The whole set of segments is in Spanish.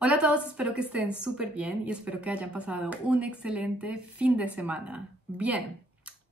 Hola a todos, espero que estén súper bien y espero que hayan pasado un excelente fin de semana. Bien,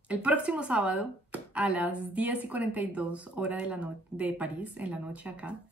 el próximo sábado a las 10 y 42 hora de, la de París, en la noche acá,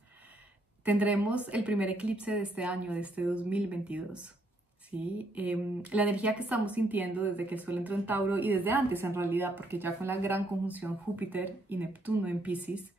tendremos el primer eclipse de este año, de este 2022. ¿sí? Em, la energía que estamos sintiendo desde que el Sol entró en Tauro y desde antes en realidad, porque ya con la gran conjunción Júpiter y Neptuno en Pisces,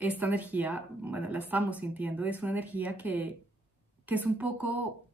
esta energía, bueno, la estamos sintiendo, es una energía que que es un poco,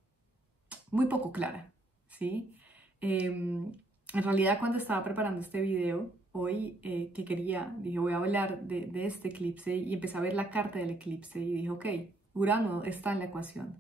muy poco clara, ¿sí? Em, en realidad cuando estaba preparando este video, hoy eh, que quería, dije voy a hablar de, de, este eclipse y empecé a ver la carta del eclipse y dije, ok, Urano está en la ecuación.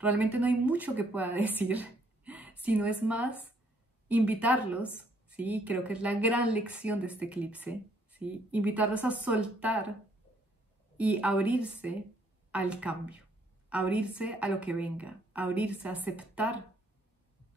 Realmente no hay mucho que pueda decir, sino es más invitarlos, ¿sí? Creo que es la gran lección de este eclipse, ¿sí? Invitarlos a soltar y abrirse al cambio abrirse a lo que venga, abrirse a aceptar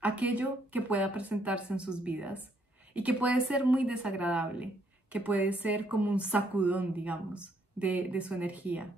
aquello que pueda presentarse en sus vidas y que puede ser muy desagradable, que puede ser como un sacudón, digamos, de, de su energía,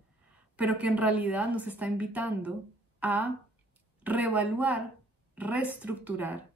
pero que en realidad nos está invitando a reevaluar, reestructurar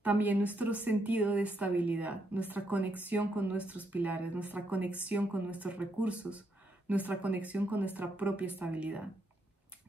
también nuestro sentido de estabilidad, nuestra conexión con nuestros pilares, nuestra conexión con nuestros recursos, nuestra conexión con nuestra propia estabilidad.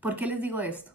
¿Por qué les digo esto?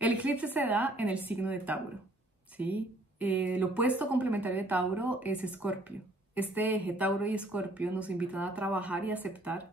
El eclipse se da en el signo de Tauro, ¿sí? Eh, el opuesto complementario de Tauro es Escorpio. Este eje Tauro y Escorpio nos invitan a trabajar y aceptar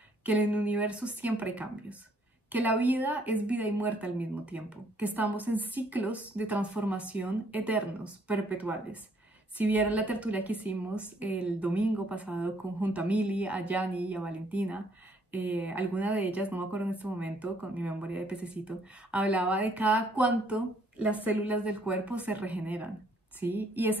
que en el universo siempre hay cambios, que la vida es vida y muerte al mismo tiempo, que estamos en ciclos de transformación eternos, perpetuales. Si vieron la tertulia que hicimos el domingo pasado junto a Mili, a Yanni y a Valentina, eh, alguna de ellas, no me acuerdo en este momento, con mi memoria de pececito, hablaba de cada cuánto las células del cuerpo se regeneran, ¿sí? Y es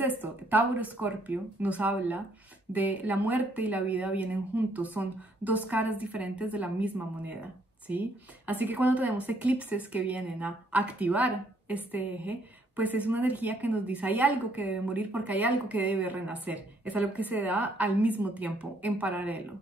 esto, Tauro Escorpio nos habla de la muerte y la vida vienen juntos, son dos caras diferentes de la misma moneda, ¿sí? Así que cuando tenemos eclipses que vienen a activar este eje, pues es una energía que nos dice hay algo que debe morir porque hay algo que debe renacer, es algo que se da al mismo tiempo, en paralelo.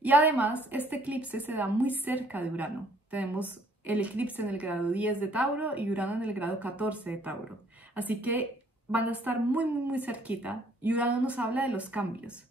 Y además, este eclipse se da muy cerca de Urano. Tenemos el eclipse en el grado 10 de Tauro y Urano en el grado 14 de Tauro. Así que van a estar muy, muy, muy cerquita y Urano nos habla de los cambios.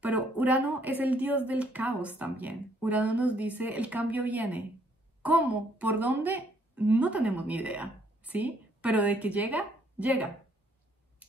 Pero Urano es el dios del caos también. Urano nos dice el cambio viene. ¿Cómo? ¿Por dónde? No tenemos ni idea, ¿sí? Pero de que llega, llega.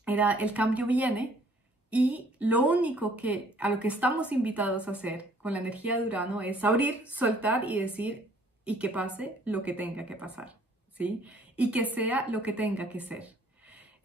Era el cambio viene y lo único que a lo que estamos invitados a hacer con la energía de Urano es abrir, soltar y decir y que pase lo que tenga que pasar, ¿sí? Y que sea lo que tenga que ser.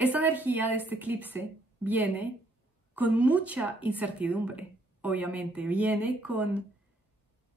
Esta energía de este eclipse viene con mucha incertidumbre, obviamente, viene con,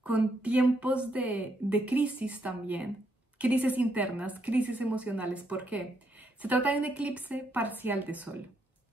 con tiempos de, de crisis también, crisis internas, crisis emocionales. ¿Por qué? Se trata de un eclipse parcial de sol.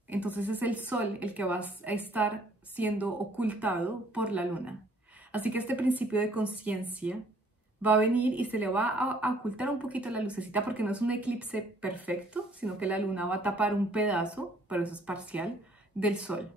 Entonces es el sol el que va a estar siendo ocultado por la luna. Así que este principio de conciencia va a venir y se le va a, ocultar un poquito la lucecita porque no es un eclipse perfecto, sino que la luna va a tapar un pedazo, pero eso es parcial, del sol.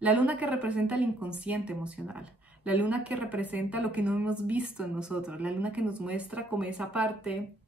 La luna que representa el inconsciente emocional, la luna que representa lo que no hemos visto en nosotros, la luna que nos muestra como esa parte,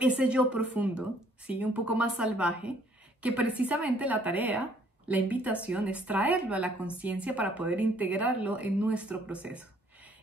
ese yo profundo, ¿sí? un poco más salvaje, que precisamente la tarea, la invitación es traerlo a la conciencia para poder integrarlo en nuestro proceso.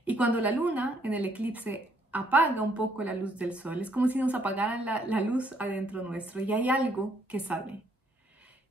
Y cuando la luna en el eclipse apaga un poco la luz del sol, es como si nos apagaran la, luz adentro nuestro y hay algo que sale.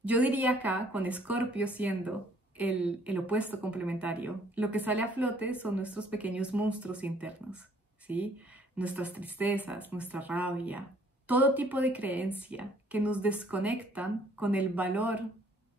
Yo diría acá, con Escorpio siendo el, el, opuesto complementario, lo que sale a flote son nuestros pequeños monstruos internos, ¿sí? Nuestras tristezas, nuestra rabia, todo tipo de creencia que nos desconectan con el valor,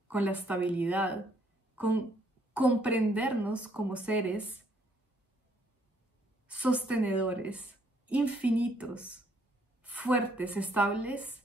con la estabilidad, con comprendernos como seres sostenedores, infinitos, fuertes, estables,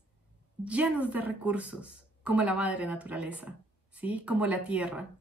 llenos de recursos, como la madre naturaleza, ¿sí? Como la tierra,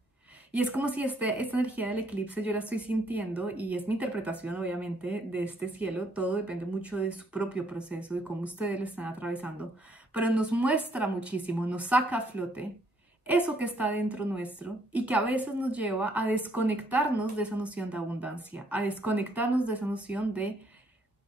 y es como si este, esta energía del eclipse yo la estoy sintiendo y es mi interpretación obviamente de este cielo, todo depende mucho de su propio proceso, de cómo ustedes lo están atravesando, pero nos muestra muchísimo, nos saca a flote eso que está dentro nuestro y que a veces nos lleva a desconectarnos de esa noción de abundancia, a desconectarnos de esa noción de,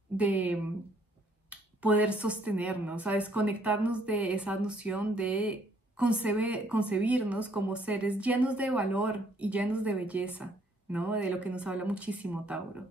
de poder sostenernos, a desconectarnos de esa noción de concebirnos como seres llenos de valor y llenos de belleza, ¿no? De lo que nos habla muchísimo Tauro.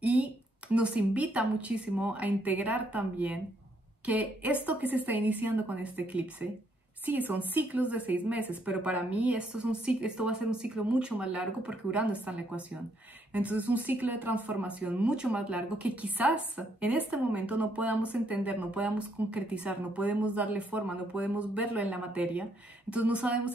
Y nos invita muchísimo a integrar también que esto que se está iniciando con este eclipse sí, son ciclos de seis meses, pero para mí esto, es un, esto va a ser un ciclo mucho más largo porque Urano está en la ecuación. Entonces es un ciclo de transformación mucho más largo que quizás en este momento no podamos entender, no podamos concretizar, no podemos darle forma, no podemos verlo en la materia. Entonces no sabemos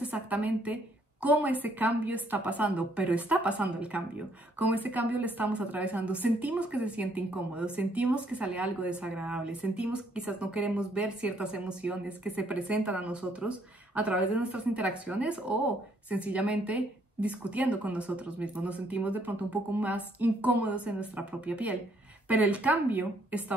exactamente cómo ese cambio está pasando, pero está pasando el cambio, cómo ese cambio lo estamos atravesando. Sentimos que se siente incómodo, sentimos que sale algo desagradable, sentimos que quizás no queremos ver ciertas emociones que se presentan a nosotros a través de nuestras interacciones o sencillamente discutiendo con nosotros mismos. Nos sentimos de pronto un poco más incómodos en nuestra propia piel, pero el cambio está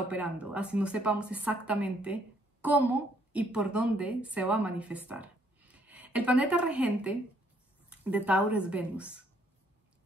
operando, así no sepamos exactamente cómo y por dónde se va a manifestar. El planeta regente de Tauro es Venus.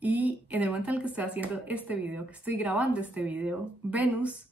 Y en el momento en el que estoy haciendo este video, que estoy grabando este video, Venus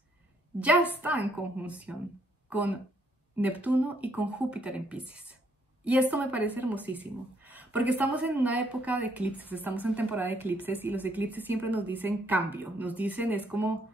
ya está en conjunción con Neptuno y con Júpiter en Pisces. Y esto me parece hermosísimo, porque estamos en una época de eclipses, estamos en temporada de eclipses y los eclipses siempre nos dicen cambio, nos dicen es como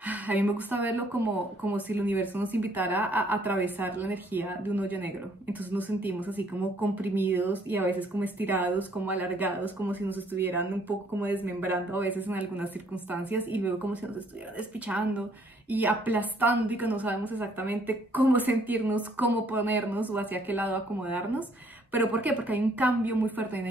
a mí me gusta verlo como, como si el universo nos invitara a atravesar la energía de un hoyo negro. Entonces nos sentimos así como comprimidos y a veces como estirados, como alargados, como si nos estuvieran un poco como desmembrando a veces en algunas circunstancias y luego como si nos estuvieran despichando y aplastando y que no sabemos exactamente cómo sentirnos, cómo ponernos o hacia qué lado acomodarnos. ¿Pero por qué? Porque hay un cambio muy fuerte, una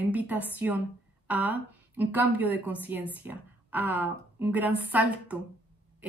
invitación a un cambio de conciencia, a un gran salto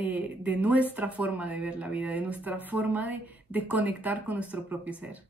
eh, de nuestra forma de ver la vida, de nuestra forma de, de conectar con nuestro propio ser.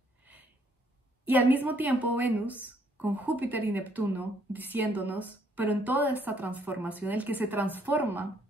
Y al mismo tiempo Venus con Júpiter y Neptuno diciéndonos, pero en toda esta transformación, el que se transforma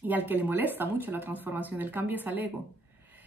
y al que le molesta mucho la transformación, el cambio es al ego.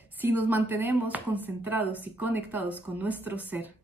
Si nos mantenemos concentrados y conectados con nuestro ser,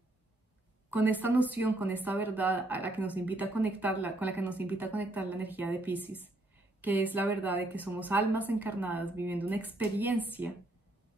con esta noción, con esta verdad a la que nos invita a conectarla, con la que nos invita a conectar la energía de Pisces, que es la verdad de que somos almas encarnadas viviendo una experiencia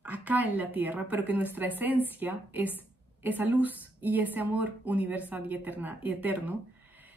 acá en la tierra, pero que nuestra esencia es esa luz y ese amor universal y, eterna, y eterno,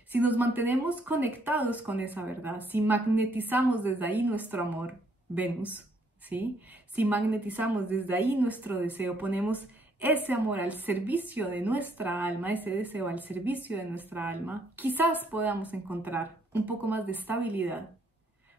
si nos mantenemos conectados con esa verdad, si magnetizamos desde ahí nuestro amor, Venus, ¿sí? Si magnetizamos desde ahí nuestro deseo, ponemos ese amor al servicio de nuestra alma, ese deseo al servicio de nuestra alma, quizás podamos encontrar un poco más de estabilidad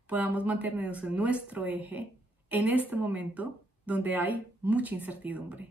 podamos mantenernos en nuestro eje en este momento donde hay mucha incertidumbre,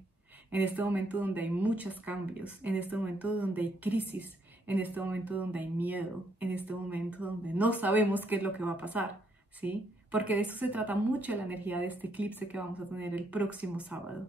en este momento donde hay muchos cambios, en este momento donde hay crisis, en este momento donde hay miedo, en este momento donde no sabemos qué es lo que va a pasar, ¿sí? Porque de eso se trata mucho la energía de este eclipse que vamos a tener el próximo sábado.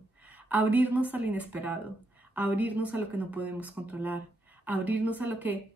Abrirnos al inesperado, abrirnos a lo que no podemos controlar, abrirnos a lo que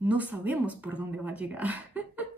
no sabemos por dónde va a llegar.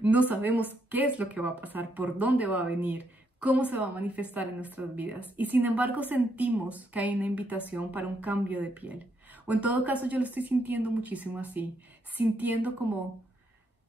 no sabemos qué es lo que va a pasar, por dónde va a venir, cómo se va a manifestar en nuestras vidas. Y sin embargo sentimos que hay una invitación para un cambio de piel. O en todo caso yo lo estoy sintiendo muchísimo así, sintiendo como,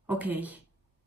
ok,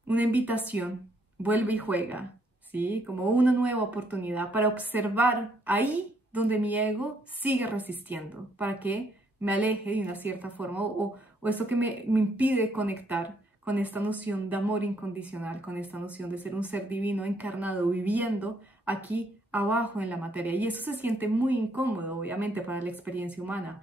una invitación, vuelve y juega, ¿sí? Como una nueva oportunidad para observar ahí donde mi ego sigue resistiendo, para que me aleje de una cierta forma o, o eso que me, me impide conectar con esta noción de amor incondicional, con esta noción de ser un ser divino encarnado viviendo aquí abajo en la materia. Y eso se siente muy incómodo, obviamente, para la experiencia humana,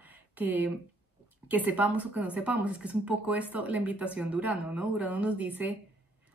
que, que sepamos o que no sepamos. Es que es un poco esto la invitación de Urano, ¿no? Urano nos dice,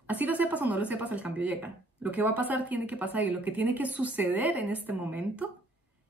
así lo sepas o no lo sepas, el cambio llega. Lo que va a pasar tiene que pasar y lo que tiene que suceder en este momento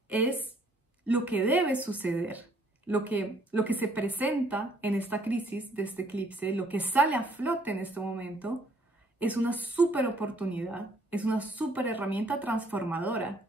es lo que debe suceder lo que, lo que se presenta en esta crisis de este eclipse, lo que sale a flote en este momento, es una súper oportunidad, es una súper herramienta transformadora.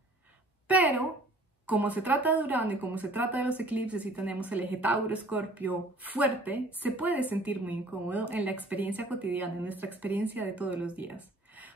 Pero, como se trata de Urano y como se trata de los eclipses y tenemos el eje Tauro-Escorpio fuerte, se puede sentir muy incómodo en la experiencia cotidiana, en nuestra experiencia de todos los días.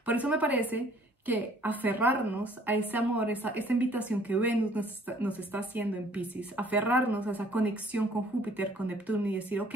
Por eso me parece que aferrarnos a ese amor, esa, esa invitación que Venus nos está, haciendo en Pisces, aferrarnos a esa conexión con Júpiter, con Neptuno y decir, ok,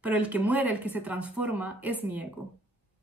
pero el que muere, el que se transforma es mi ego.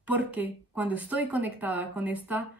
Porque cuando estoy conectada con esta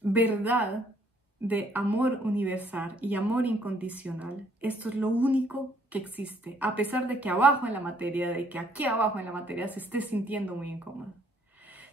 verdad de amor universal y amor incondicional. Esto es lo único que existe, a pesar de que abajo en la materia, de que aquí abajo en la materia se esté sintiendo muy incómodo.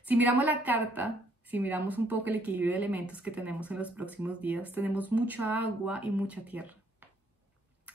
Si miramos la carta, si miramos un poco el equilibrio de elementos que tenemos en los próximos días, tenemos mucha agua y mucha tierra.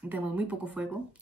Tenemos muy poco fuego.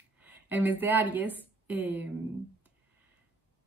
El mes de Aries, em,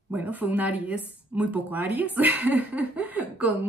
bueno, fue un Aries, muy poco Aries, con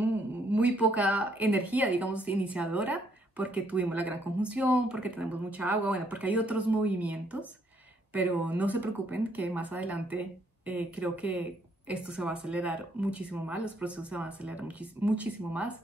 muy poca energía, digamos, iniciadora, porque tuvimos la gran conjunción, porque tenemos mucha agua, bueno, porque hay otros movimientos, pero no se preocupen que más adelante eh, creo que esto se va a acelerar muchísimo más, los procesos se van a acelerar muchísimo más,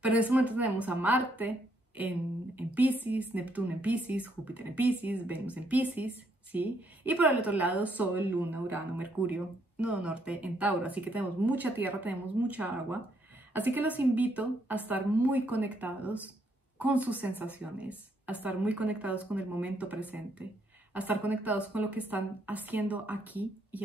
pero en este momento tenemos a Marte en, en Pisces, Neptuno en Pisces, Júpiter en Pisces, Venus en Pisces, ¿sí? Y por el otro lado, Sol, Luna, Urano, Mercurio, Nodo Norte en Tauro, así que tenemos mucha tierra, tenemos mucha agua, así que los invito a estar muy conectados con sus sensaciones, a estar muy conectados con el momento presente, a estar conectados con lo que están haciendo aquí y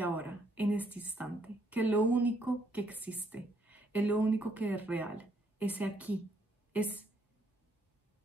ahora, en este instante, que es lo único que existe, es lo único que es real, ese aquí, es...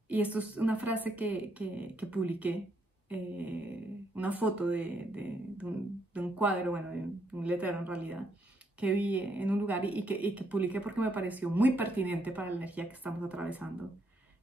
Y esto es una frase que, que, publiqué, eh, una foto de, de, un, cuadro, bueno, de un, letrero en realidad, que vi en un lugar y, que, y que publiqué porque me pareció muy pertinente para la energía que estamos atravesando.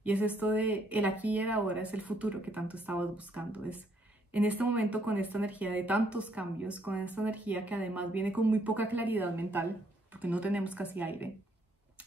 Y es esto de el aquí y el ahora, es el futuro que tanto estabas buscando, es en este momento con esta energía de tantos cambios, con esta energía que además viene con muy poca claridad mental, porque no tenemos casi aire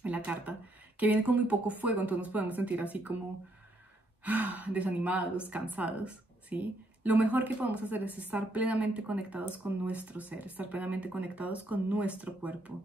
en la carta, que viene con muy poco fuego, entonces nos podemos sentir así como desanimados, cansados, ¿sí? Lo mejor que podemos hacer es estar plenamente conectados con nuestro ser, estar plenamente conectados con nuestro cuerpo.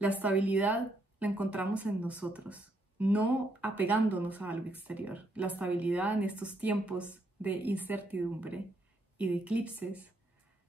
La estabilidad la encontramos en nosotros, no apegándonos a algo exterior. La estabilidad en estos tiempos de incertidumbre y de eclipses,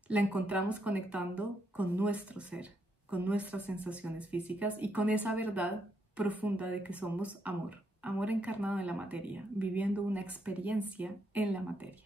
la encontramos conectando con nuestro ser, con nuestras sensaciones físicas y con esa verdad profunda de que somos amor, amor encarnado en la materia, viviendo una experiencia en la materia.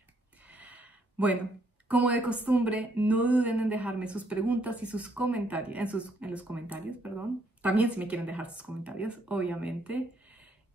Bueno, como de costumbre, no duden en dejarme sus preguntas y sus comentarios, en, sus, en los comentarios, perdón. También si me quieren dejar sus comentarios, obviamente.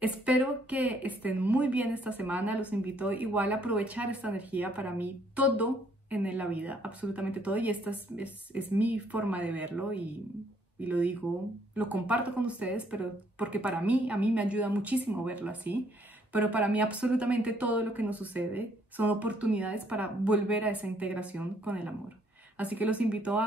Espero que estén muy bien esta semana. Los invito igual a aprovechar esta energía. Para mí, todo en la vida, absolutamente todo. Y esta es, mi forma de verlo y, y, lo digo, lo comparto con ustedes, pero porque para mí, a mí me ayuda muchísimo verlo así. Pero para mí absolutamente todo lo que nos sucede son oportunidades para volver a esa integración con el amor. Así que los invito a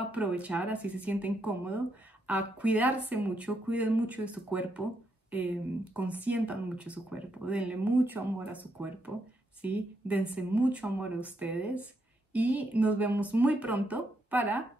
aprovechar, así se sienten cómodos, a cuidarse mucho, cuiden mucho de su cuerpo, eh, consientan mucho su cuerpo, denle mucho amor a su cuerpo, ¿sí? Dense mucho amor a ustedes y nos vemos muy pronto para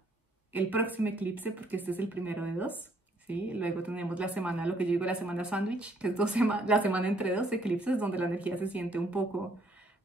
el próximo eclipse, porque este es el primero de dos, ¿sí? Luego tenemos la semana, lo que yo digo la semana sándwich, que es dos la semana entre dos eclipses, donde la energía se siente un poco,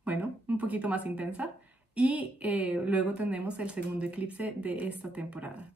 bueno, un poquito más intensa. Y eh, luego tenemos el segundo eclipse de esta temporada.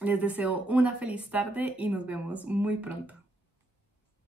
Les deseo una feliz tarde y nos vemos muy pronto.